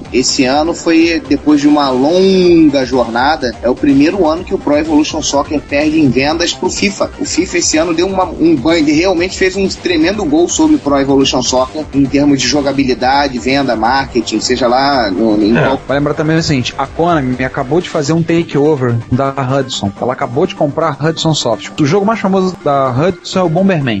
Esse ano foi depois de uma longa jornada, é o primeiro ano que o Pro Evolution Soccer perde em vendas pro FIFA. O FIFA esse ano deu uma- um banho, ele realmente fez um tremendo gol sobre o Pro Evolution Soccer em termos de jogabilidade, venda, marketing, seja lá no, em É. Vai lembrar também o seguinte: a Konami acabou de fazer um takeover da Hudson. Ela acabou de comprar a Hudson Soft. O jogo mais famoso da Hudson é o Bomberman.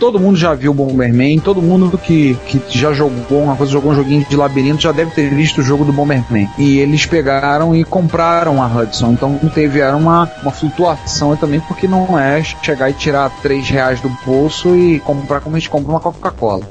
Todo mundo já viu Bomberman, todo mundo que, que já jogou uma coisa, jogou um joguinho de labirinto, já deve ter visto o jogo do Bomberman. E eles pegaram e compraram a Hudson. Então teve uma, uma flutuação também, porque não é chegar e tirar 3 reais do bolso e comprar como a gente compra uma Coca-Cola.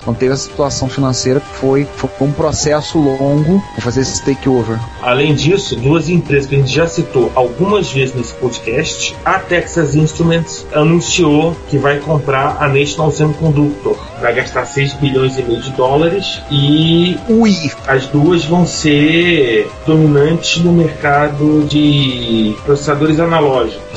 Então teve essa situação financeira que foi, foi um processo longo para fazer esse takeover. Além disso, duas empresas que a gente já citou algumas vezes nesse podcast, a Texas Instruments anunciou que vai comprar a National Semiconductor. Vai gastar 6 bilhões e meio de dólares e Ui! as duas vão ser dominantes no mercado de processadores analógicos.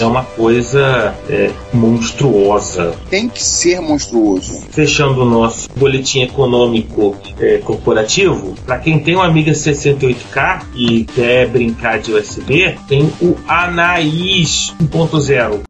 É uma coisa é, monstruosa. tem que ser monstruoso. Fechando o nosso boletim econômico é, corporativo, para quem tem um Amiga 68K e quer brincar de USB, tem o Anaís 1.0.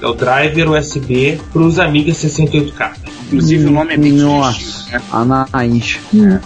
É o driver USB para os Amiga 68K. Inclusive o nome é bem Nossa. sugestivo, né? Anaís.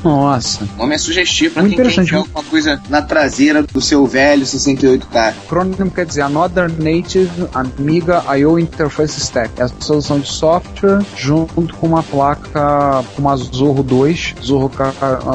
Nossa. O nome é sugestivo pra Muito quem interessante. enfiar alguma coisa na traseira do seu velho 68K. Acrônimo quer dizer Another Native Amiga I/O Interface Stack. É a solução de software junto com uma placa, com uma Zorro 2, Zorro,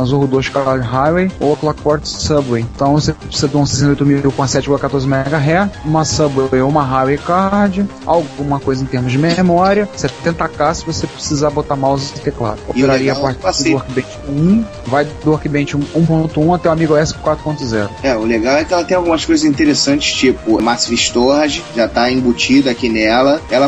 Zorro 2 Car Highway ou a Clockwork Subway. Então você precisa de um 68000 com 7,14 MHz, uma Subway ou uma Highway Card, alguma coisa em termos de memória, 70K se você precisar botar mouse e teclado. Operaria a é partir do Workbench 1, vai do Workbench 1.1 até o Amigo S 4.0. É, o legal é que ela tem algumas coisas interessantes, tipo Massive Storage, já tá embutida aqui nela. Ela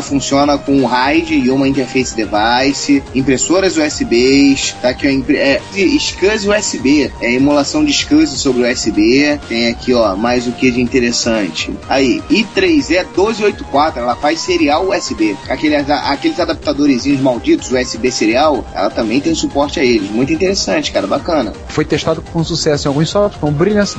funciona com um RAID e uma Interface Device, impressoras USBs, tá aqui ó, impre- é, SCSI USB, é emulação de SCSI sobre USB. Tem aqui, ó, mais o que de interessante. Aí, i3E 1284, ela faz serial USB. Aqueles, aqueles adaptadorzinhos malditos favoritos, USB serial, ela também tem suporte a eles. Muito interessante, cara, bacana. Foi testado com sucesso em alguns softwares, como Brilliance,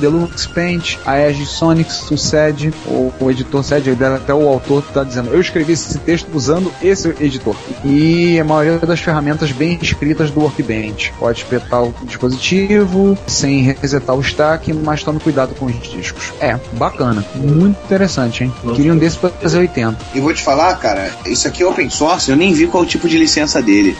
Deluxe Paint, a Edge Sonics, o SED, o, o editor SED, até o autor está dizendo, eu escrevi esse texto usando esse editor. E a maioria das ferramentas bem escritas do Workbench. Pode espetar o dispositivo sem resetar o stack, mas tome cuidado com os discos. É, bacana. Muito interessante, hein? Queria um desse para fazer 80. E vou te falar, cara, isso aqui é open source, eu nem vi qual tipo de licença dele.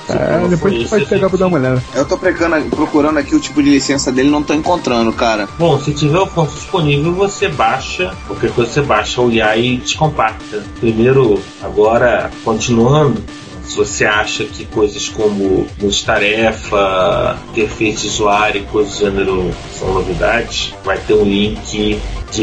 É, depois tu pode pegar pra dar uma olhada. Eu tô procurando, procurando aqui o tipo de licença dele, não tô encontrando, cara. Bom, se tiver o fonte disponível, você baixa, qualquer coisa você baixa o IA e descompacta. Primeiro, agora, continuando, se você acha que coisas como multitarefa, interface de usuário e coisas do gênero são novidades, vai ter um link de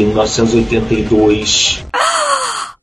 1982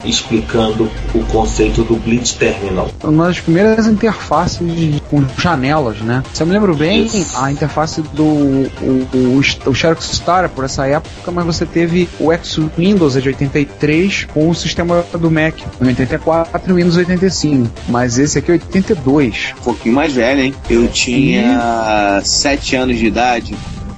explicando o conceito do Blitz Terminal. Uma das primeiras interfaces com janelas, né? Se eu me lembro bem, Isso. a interface do o, o, o Xerox Star por essa época, mas você teve o X-Windows é de 83 com o sistema do Mac em 84 e o Windows 85. Mas esse aqui é 82. Um pouquinho mais velho, hein? Eu tinha 7 anos de idade.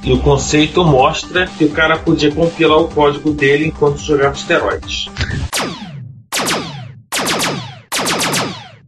E o conceito mostra que o cara podia compilar o código dele enquanto jogava esteroides.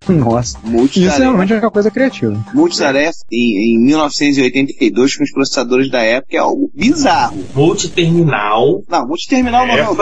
Nossa, isso Multitarefa. realmente é uma coisa criativa. Multitarefa em, em 1982 com os processadores da época é algo bizarro. Multiterminal, Não, multiterminal não é o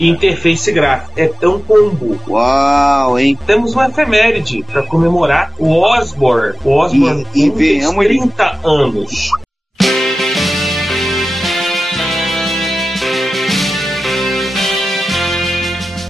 interface gráfica. É tão combo. Uau, hein? Temos uma efeméride para comemorar o Osborne. O Osborne E- e tem venhamos- 30 anos.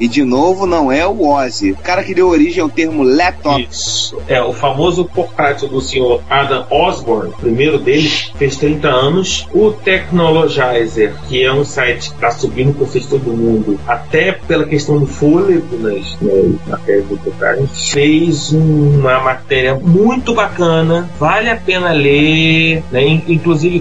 E de novo, não é o Ozzy. O cara que deu origem ao termo laptop. Isso. É, o famoso portátil do senhor Adam Osborne, primeiro dele, fez 30 anos. O Technologizer, que é um site que está subindo com vocês todo mundo, até pela questão do fôlego nas, nas matérias portátil, fez uma matéria muito bacana, vale a pena ler, né? In- inclusive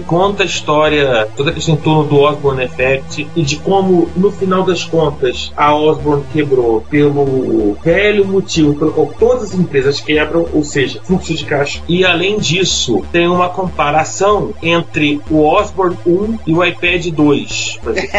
conta a história, toda a questão em torno do Osborne Effect e de como, no final das contas, a Osborne quebrou pelo velho motivo pelo qual todas as empresas quebram, ou seja, fluxo de caixa. E além disso, tem uma comparação entre o Osborne 1 e o iPad 2. por exemplo,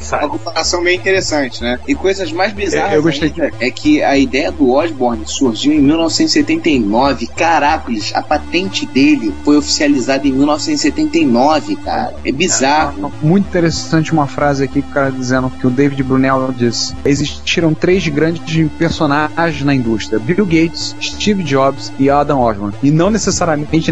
no Uma comparação meio interessante, né? E coisas mais bizarras É, eu gostei ainda é que a ideia do Osborne surgiu em 1979. Caracoles, a patente dele foi oficializada em 1979, cara. É bizarro. Muito interessante uma frase aqui que o cara dizendo que o David Brunel disse: existiram três grandes personagens na indústria: Bill Gates, Steve Jobs e Adam Osborne. E não necessariamente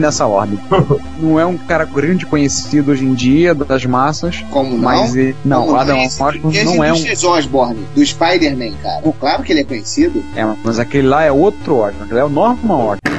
nessa ordem. não é um cara grande conhecido hoje em dia das massas, Como não? mas ele, não, Como Adam Osborne de não é um. Osborne, do Spider-Man, cara. Claro que ele é conhecido. É, mas aquele lá é outro Osborne, aquele é o Norman Osborne.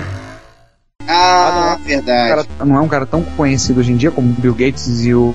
Ah, O verdade. cara não é um cara tão conhecido hoje em dia como o Bill Gates e o,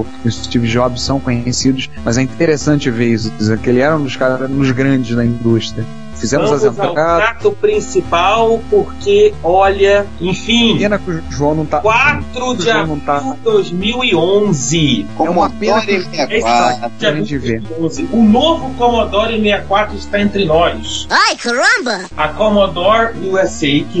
o Steve Jobs são conhecidos, mas é interessante ver isso, que ele era um dos caras, um dos grandes da indústria. Fizemos as Vamos ao entradas. prato principal, porque, olha, enfim, Pena que o João não tá. 4 de João abril não tá. de 2011. É uma pena que- 64. de abril gente de ver. 2011. O novo Commodore 64 está entre nós. Ai, caramba! A Commodore USA, que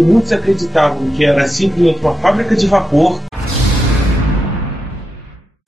muitos acreditavam que era simplesmente uma fábrica de vapor,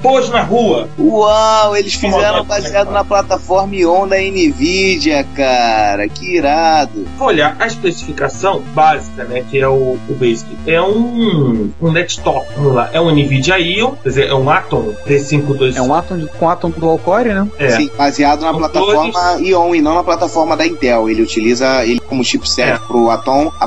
pôs na rua. Uau, eles fizeram baseado na plataforma Ion da Nvidia, cara. Que irado. Vou olhar a especificação básica, né, que é o, o Basic. É um, um desktop, vamos lá. É um NVIDIA Ion, quer dizer, é um Atom T52. É um Atom de- com Atom do Alcore, né? É. Sim, baseado na Com plataforma Ion e não na plataforma da Intel. Ele utiliza ele como chipset É. pro Atom, a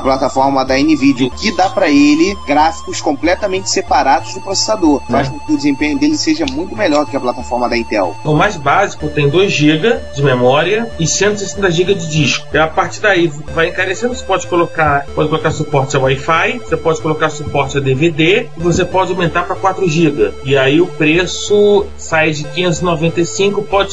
plataforma da Nvidia, o que dá pra ele gráficos completamente separados do processador. É. Faz com que o desempenho dele seja muito melhor do que a plataforma da Intel. O mais básico tem 2 GB de memória e 160 GB de disco. E a partir daí vai encarecendo, você pode colocar, pode colocar suporte a Wi-Fi, você pode colocar suporte a DVD e você pode aumentar para 4 GB. E aí o preço sai de 595, pode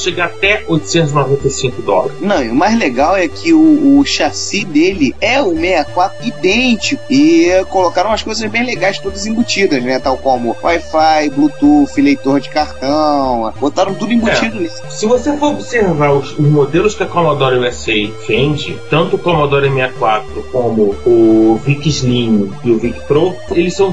chegar até 895 dólares. Não, e o mais legal é que o, o chassi dele é o 64 idêntico. E colocaram umas coisas bem legais todas embutidas, né? Tal como Wi-Fi, Bluetooth, leitor leitor de cartão, botaram tudo embutido É. nisso. Se você for observar os, os modelos que a Commodore USA vende, tanto o Commodore 64 como o VIC Slim e o VIC Pro, eles são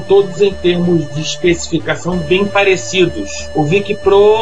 todos em termos de especificação bem parecidos. O VIC Pro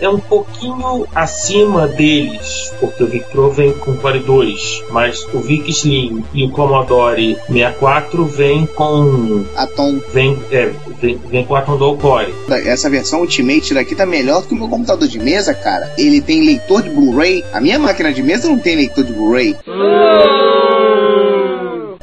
é um pouquinho acima deles, porque o VIC Pro vem com Core 2, mas o VIC Slim e o Commodore 64 vem com Atom. vem, é, vem, vem com Atom Dual Core. Essa versão Ultimate daqui tá melhor que o meu computador de mesa, cara. Ele tem leitor de Blu-ray. A minha máquina de mesa não tem leitor de Blu-ray.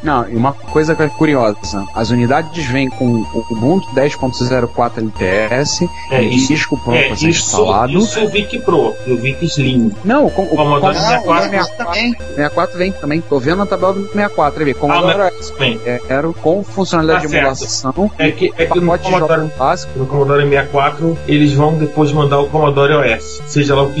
Não, e uma coisa que é curiosa: as unidades vêm com o Ubuntu 10.04 LTS, É, e isso- disco pronto É, isso, instalado. isso o VIC Pro e o VIC Slim. Não, o, com, o Commodore Commodore 64 64, também. 64 vem também. Tô vendo a tabela do 64. Aí, vê, Commodore Ah, mas- bem. é, era com funcionalidade Tá de emulação. É que, é que no pacote Commodore, clássico. no Commodore 64 eles vão depois mandar o Commodore OS, seja lá o que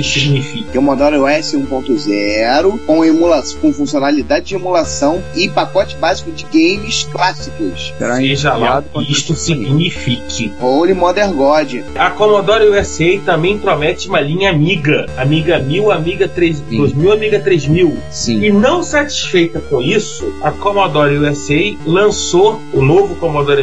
o Commodore OS 1.0 com, emulação, com funcionalidade de emulação e pacote básico de games clássicos. Será Seja lá o que isto signifique. Holy Modern God. A Commodore USA também promete uma linha Amiga. Amiga 1000, Amiga 3, Sim. 2000, Amiga 3000. Sim. E não satisfeita com isso, a Commodore USA lançou o novo Commodore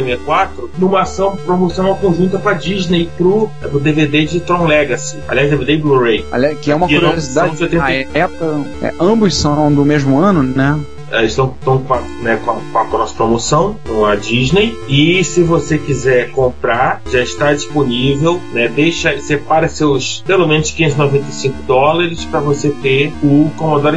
64 numa ação promocional conjunta para Disney pro, pro DVD de Tron Legacy. Aliás, DVD Blu-ray. Aliás, que é uma E curiosidade, são de 80. na época, é, ambos são do mesmo ano, né? Estão estão com, a, né, com, a, com a cross-promoção com a Disney. E se você quiser comprar, já está disponível. Né, deixa, separa seus pelo menos 595 dólares para você ter o Commodore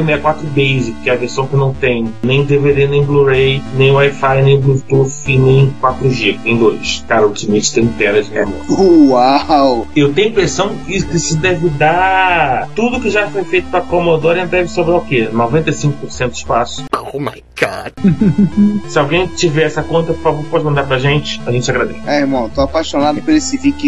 64 Basic, que é a versão que não tem nem DVD, nem Blu-ray, nem Wi-Fi, nem Bluetooth, nem 4G. Tem dois. Cara, o Ultimate tem tera de memória. Uau! Eu tenho a impressão que isso deve dar. Tudo que já foi feito para Commodore deve sobrar o quê? 95% de espaço. Oh my god. Se alguém tiver essa conta, por favor, pode mandar pra gente. A gente agradece. É, irmão, tô apaixonado por esse Vic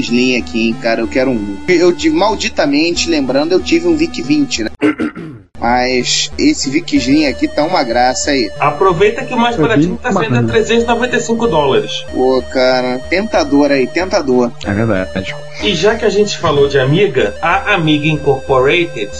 Slim aqui, hein, cara. Eu quero um. Eu tive, malditamente, lembrando, eu tive um Vic 20, né? Mas esse Vic Slim aqui tá uma graça aí. Aproveita que o mais baratinho tá saindo a bacana. 395 dólares. Pô, cara, tentador aí, tentador. É verdade. E já que a gente falou de Amiga, a Amiga Incorporated.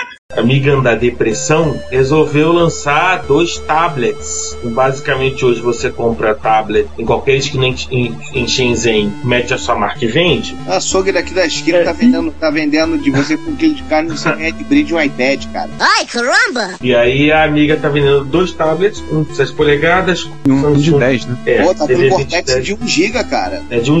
Amiga da Depressão resolveu lançar dois tablets. Basicamente, hoje você compra tablet em qualquer esquina em, em, Shenzhen, mete a sua marca e vende. A açougue daqui da esquina É. tá vendendo, tá vendendo de você com um quilo de carne você ganha de brinde um iPad, cara. Ai, caramba! E aí a Amiga tá vendendo dois tablets, um de 6 polegadas, E um de Samsung- 10, né? É, Pô, tá com um Vortex 2010. de 1 GB, cara. É de 1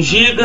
GB,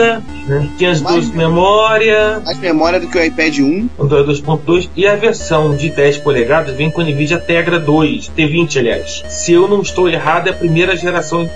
né? 512 Mais- de memória, Mais memória do que o iPad 1. Android 2.2 e a versão de 10 polegadas vem com NVIDIA Tegra 2, T20 aliás. Se eu não estou errado, é a primeira geração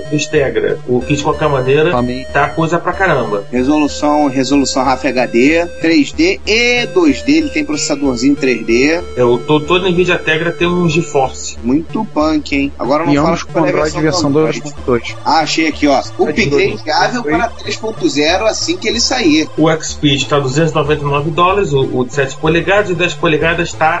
dos Tegra. O que de qualquer maneira Também. tá coisa pra caramba. Resolução, resolução RAF HD, 3D e 2D. Ele tem processadorzinho 3D. Eu tô todo NVIDIA Tegra tem um GeForce. Muito punk, hein? Agora não E fala com é a Android versão do Android. 2.2. Ah, achei aqui, ó. Upgrade dois. viável para 3.0 assim que ele sair. O XP está 299 dólares, o, o de 7 polegadas e o 10 polegadas está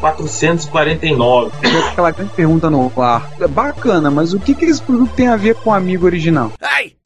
449. Fica Aquela grande pergunta no ar. É bacana, mas o que, que esse produto tem a ver com o amigo original?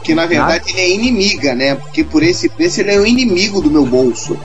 Que na verdade ele é inimiga, né? Porque por esse preço ele é o inimigo do meu bolso.